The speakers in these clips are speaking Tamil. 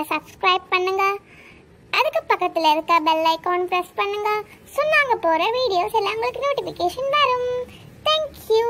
சேனலை சப்ஸ்கிரைப் பண்ணுங்க. அதுக்கு பக்கத்தில் இருக்க பெல் ஐக்கான் ப்ரெஸ் பண்ணுங்க. ஸோ நாங்கள் போகிற வீடியோஸ் எல்லாம் உங்களுக்கு நோட்டிஃபிகேஷன் வரும். Thank you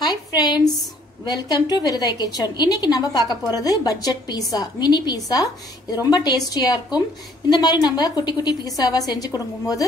hi friends welcome to Virudhai kitchen இன்னைக்கு நம்ம பார்க்க போறது பட்ஜெட் பீஸா மினி பீஸா இது ரொம்ப டேஸ்டியா இருக்கும். இந்த மாதிரி நம்ம குட்டி குட்டி பீஸாவா செஞ்சு கொடுக்கும்போது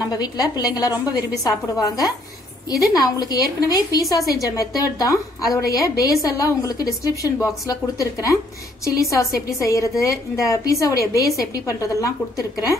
நம்ம வீட்டில் பிள்ளைங்களாம் ரொம்ப விரும்பி சாப்பிடுவாங்க. இது நான் உங்களுக்கு ஏற்கனவே பீஸா செஞ்ச மெத்தட் தான். அதோடைய பேஸ் எல்லாம் உங்களுக்கு டிஸ்கிரிப்ஷன் பாக்ஸ்ல கொடுத்துருக்கிறேன். சில்லி சாஸ் எப்படி செய்யறது இந்த பீஸாவுடைய பேஸ் எப்படி பண்றதெல்லாம் கொடுத்துருக்கிறேன்.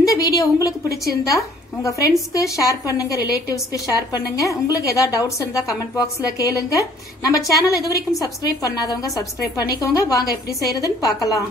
இந்த வீடியோ உங்களுக்கு பிடிச்சிருந்தா உங்க ஃப்ரெண்ட்ஸ்க்கு ஷேர் பண்ணுங்க ரிலேட்டிவ்ஸ்க்கு ஷேர் பண்ணுங்க. உங்களுக்கு ஏதாவது டவுட்ஸ் இருந்தா கமெண்ட் பாக்ஸ்ல கேளுங்க. நம்ம சேனல் இது வரைக்கும் சப்ஸ்கிரைப் பண்ணாதவங்க சப்ஸ்கிரைப் பண்ணிக்கோங்க. வாங்க எப்படி செய்யறதுன்னு பார்க்கலாம்.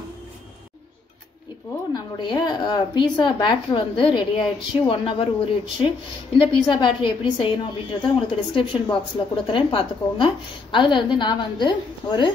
இப்போது நம்மளுடைய பீஸா பேட்டர் வந்து ரெடி ஆயிடுச்சு ஒன் ஹவர் ஊறிடுச்சு. இந்த பீஸா பேட்டர் எப்படி செய்யணும் அப்படின்றத உங்களுக்கு டிஸ்கிரிப்ஷன் பாக்ஸில் கொடுக்குறேன்னு பார்த்துக்கோங்க. அதில் இருந்து நான் வந்து ஒரு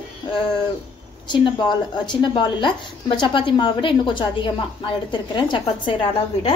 சின்ன பால் சின்ன பாலில் நம்ம சப்பாத்தி மாவை விட இன்னும் கொஞ்சம் அதிகமாக நான் எடுத்திருக்கிறேன் சப்பாத்தி செய்கிற அளவு விட.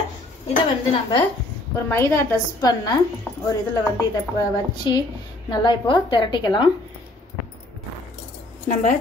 இதை வந்து நம்ம ஒரு மைதா டஸ்ட் பண்ண ஒரு இதில் வந்து இதை வச்சு நல்லா இப்போது திரட்டிக்கலாம். நம்ம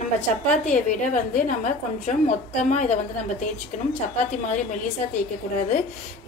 நம்ம சப்பாத்தியை விட வந்து நம்ம கொஞ்சம் மொத்தமாக இதை வந்து நம்ம தேய்ச்சிக்கணும். சப்பாத்தி மாதிரி மெலிசாக தேய்க்கக்கூடாது.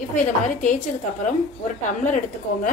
இப்போ இதை மாதிரி தேய்ச்சதுக்கப்புறம் ஒரு டம்ளர் எடுத்துக்கோங்க.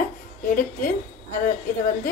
எடுத்து அதை இதை வந்து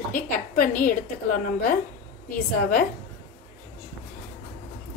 இப்படி கட் பண்ணி எடுத்துக்கலாம் நம்ம பீஸாவை.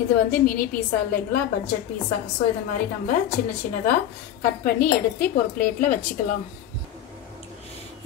இது வந்து மினி பீஸா இல்லைங்களா? பட்ஜெட் பீஸா ஸோ இது மாதிரி நம்ம சின்ன சின்னதாக கட் பண்ணி எடுத்து இப்போ ஒரு பிளேட்டில் வச்சுக்கலாம்.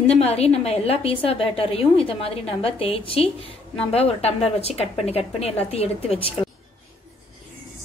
இந்த மாதிரி நம்ம எல்லா பீஸா பேட்டரையும் இந்த மாதிரி நம்ம தேய்ச்சி நம்ம ஒரு டம்ளர் வச்சு கட் பண்ணி கட் பண்ணி எல்லாத்தையும் எடுத்து வச்சுக்கலாம்.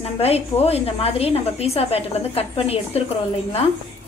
நம்ம இப்போ இந்த மாதிரி நம்ம பீஸா பேட்டர் வந்து கட் பண்ணி எடுத்துருக்குறோம் இல்லைங்களா?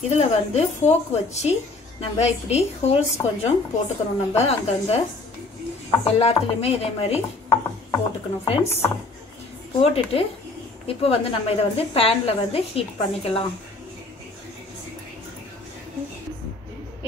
இதுல வந்து ஃபோக் வச்சு நம்ம இப்படி ஹோல்ஸ் கொஞ்சம் போட்டுக்கணும். நம்ம அங்கங்க எல்லாத்துலயுமே இதே மாதிரி போட்டுக்கணும் ஃப்ரெண்ட்ஸ் போட்டுட்டு இப்போ வந்து நம்ம இதை வந்து பேன்ல வந்து ஹீட் பண்ணிக்கலாம்.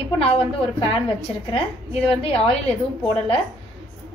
இப்போ நான் வந்து ஒரு பேன் வச்சுருக்கிறேன். இது வந்து ஆயில் எதுவும் போடலை.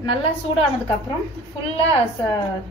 நல்லா சூடானதுக்கப்புறம் ஃபுல்லாக ஃபுல்லாக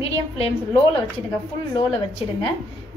மீடியம் ஃப்ளேம்ஸ் லோவில் வச்சிடுங்க. ஃபுல் லோவில் வச்சிடுங்க.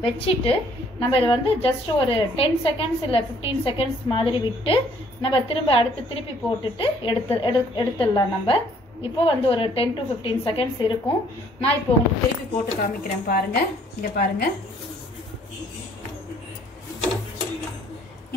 வச்சுட்டு நம்ம இதை வந்து ஜஸ்ட் ஒரு டென் செகண்ட்ஸ் இல்லை ஃபிஃப்டீன் செகண்ட்ஸ் மாதிரி விட்டு நம்ம திரும்ப அடுத்து திருப்பி போட்டுட்டு எடுத்து எடு எடுத்துடலாம் நம்ம. இப்போ வந்து ஒரு டென் டு ஃபிஃப்டீன் செகண்ட்ஸ் இருக்கும். நான் இப்போ உங்களுக்கு திருப்பி போட்டு காமிக்கிறேன் பாருங்கள் இங்கே பாருங்கள்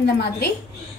இந்த மாதிரி.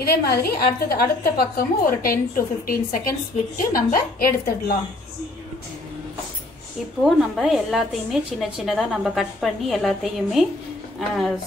இதே மாதிரி அடுத்தது அடுத்த பக்கமும் ஒரு டென் டு ஃபிஃப்டீன் செகண்ட்ஸ் விட்டு நம்ம எடுத்துடலாம். இப்போ நம்ம எல்லாத்தையுமே சின்ன சின்னதாக நம்ம கட் பண்ணி எல்லாத்தையுமே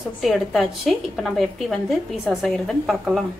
சுட்டு எடுத்தாச்சு. இப்போ நம்ம எப்படி வந்து பீஸா செய்யறதுன்னு பார்க்கலாம்.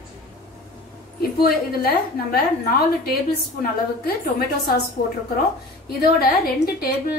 இப்போ இதுல நம்ம நாலு டேபிள் ஸ்பூன் அளவுக்கு டொமேட்டோ சாஸ் போட்டிருக்கிறோம். இதோட ரெண்டு டேபிள்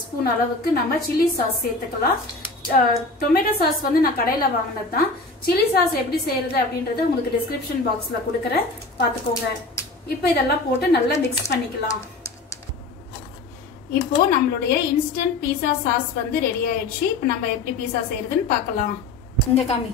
ஸ்பூன் அளவுக்கு நம்ம சில்லி சாஸ் சேர்த்துக்கலாம். டொமேட்டோ சாஸ் வந்து நான் கடையில வாங்கினது தான் சில்லி சாஸ் எப்படி செய்யறது அப்படின்றது உங்களுக்கு டிஸ்கிரிப்ஷன் பாக்ஸ்ல கொடுக்குறேன். பாத்துக்கோங்க இப்போ இதெல்லாம் போட்டு நல்லா மிக்ஸ் பண்ணிக்கலாம். இப்போ நம்மளுடைய இன்ஸ்டன்ட் பீஸா சாஸ் வந்து ரெடி ஆயிடுச்சு. இப்போ நம்ம எப்படி பீஸா செய்யறதுன்னு பார்க்கலாம். இங்க காமி.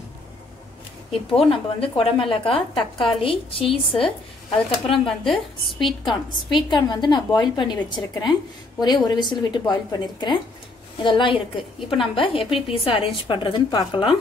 இப்போ நம்ம வந்து குடமிளகாய் தக்காளி சீஸு அதுக்கப்புறம் வந்து ஸ்வீட் கார்ன் ஸ்வீட் கார்ன் வந்து நான் பாயில் பண்ணி வச்சிருக்கிறேன். ஒரே ஒரு விசில் விட்டு பாயில் பண்ணியிருக்கிறேன் இதெல்லாம் இருக்கு. இப்போ நம்ம எப்படி பீஸா அரேஞ்ச் பண்றதுன்னு பார்க்கலாம்.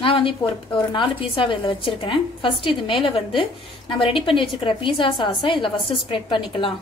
நான் வந்து இப்போ ஒரு ஒரு நாலு பீஸா இதில் வச்சுருக்கிறேன். ஃபர்ஸ்ட் இது மேலே வந்து நம்ம ரெடி பண்ணி வச்சிருக்கிற பீஸா சாஸை இதில் ஃபர்ஸ்ட் ஸ்ப்ரெட் பண்ணிக்கலாம்.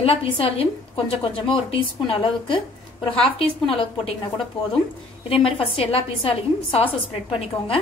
எல்லா பீஸாலையும் கொஞ்சம் கொஞ்சமாக ஒரு டீஸ்பூன் அளவுக்கு ஒரு ஹாஃப் டீஸ்பூன் அளவுக்கு போட்டிங்கன்னா கூட போதும். இதே மாதிரி ஃபர்ஸ்ட் எல்லா பீஸாலையும் சாஸை ஸ்ப்ரெட் பண்ணிக்கோங்க.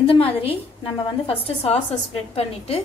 இந்த மாதிரி நம்ம வந்து ஃபர்ஸ்ட் சாஸை ஸ்ப்ரெட் பண்ணிட்டு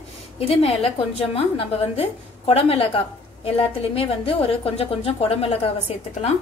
இது மேல கொஞ்சமா நம்ம வந்து குடமிளகாய் எல்லாத்துலேயுமே வந்து ஒரு கொஞ்சம் கொஞ்சம் குடமிளகாவை சேர்த்துக்கலாம்.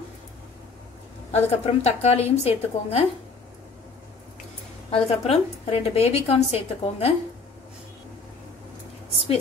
அதுக்கப்புறம் தக்காளியும் சேர்த்துக்கோங்க. அதுக்கப்புறம் ரெண்டு பேபிகார்ன் சேர்த்துக்கோங்க.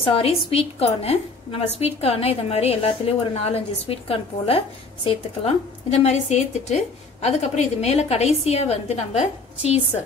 சாரி ஸ்வீட் கார்னு நம்ம ஸ்வீட் கார்னை இந்த மாதிரி எல்லாத்துலேயும் ஒரு நாலஞ்சு ஸ்வீட் கார்ன் போல சேர்த்துக்கலாம். இந்த மாதிரி சேர்த்துட்டு அதுக்கப்புறம் இது மேலே கடைசியாக வந்து நம்ம சீஸ்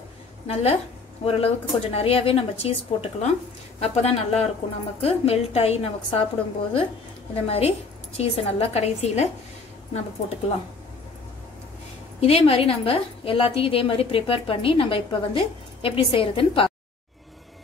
நல்ல ஓரளவுக்கு கொஞ்சம் நிறையாவே நம்ம சீஸ் போட்டுக்கலாம். அப்பதான் நல்லா இருக்கும். நமக்கு மெல்ட் ஆகி நமக்கு சாப்பிடும்போது இந்த மாதிரி சீஸை நல்லா கடைசியில் நம்ம போட்டுக்கலாம். இதே மாதிரி நம்ம எல்லாத்தையும் இதே மாதிரி ப்ரிப்பேர் பண்ணி நம்ம இப்போ வந்து எப்படி செய்யறதுன்னு பார்க்கலாம்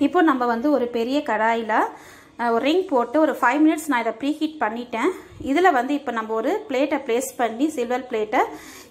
இப்போ நம்ம வந்து ஒரு பெரிய கடாயில் ஒரு ரிங் போட்டு ஒரு ஃபைவ் மினிட்ஸ் நான் இதை ப்ரீஹீட் பண்ணிட்டேன். இதில் வந்து இப்போ நம்ம ஒரு பிளேட்டை ப்ளேஸ் பண்ணி சில்வர் பிளேட்டை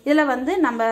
இதில் வந்து நம்ம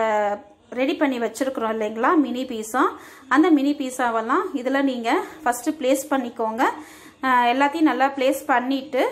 ரெடி பண்ணி வச்சுருக்குறோம் இல்லைங்களா? மினி பீஸா அந்த மினி பீஸாவெல்லாம் இதில் நீங்கள் ஃபஸ்ட்டு ப்ளேஸ் பண்ணிக்கோங்க. எல்லாத்தையும் நல்லா ப்ளேஸ் பண்ணிவிட்டு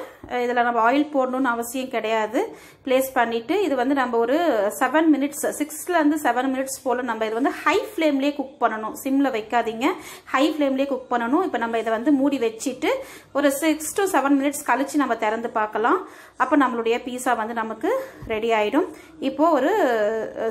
இதில் நம்ம ஆயில் போடணும்னு அவசியம் கிடையாது. ப்ளேஸ் பண்ணிவிட்டு இது வந்து நம்ம ஒரு செவன் மினிட்ஸ் சிக்ஸ்லேருந்து செவன் மினிட்ஸ் போல் நம்ம இது வந்து ஹை ஃப்ளேம்லேயே குக் பண்ணணும். சிம்மில் வைக்காதீங்க. ஹை ஃப்ளேம்லேயே குக் பண்ணணும். இப்போ நம்ம இதை வந்து மூடி வச்சுட்டு ஒரு சிக்ஸ் டு செவன் மினிட்ஸ் கழித்து நம்ம திறந்து பார்க்கலாம். அப்போ நம்மளுடைய பீஸா வந்து நமக்கு ரெடி ஆகிடும் இப்போது ஒரு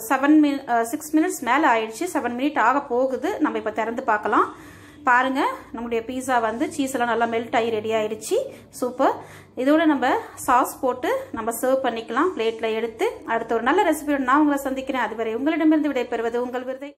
செவன் மினி சிக்ஸ் மினிட்ஸ் மேலே ஆயிடுச்சு. செவன் மினிட் ஆக போகுது. நம்ம இப்போ திறந்து பார்க்கலாம். பாருங்க நம்முடைய பீஸா வந்து சீஸ் எல்லாம் நல்லா மெல்ட் ஆகி ரெடி ஆயிடுச்சு. சூப்பர் இதோட நம்ம சாஸ் போட்டு நம்ம சர்வ் பண்ணிக்கலாம். பிளேட்ல எடுத்து அடுத்த ஒரு நல்ல ரெசிபியோட நான் உங்களை சந்திக்கிறேன். அதுவரை உங்களிடமிருந்து விடைபெறுவது உங்கள் விருதை.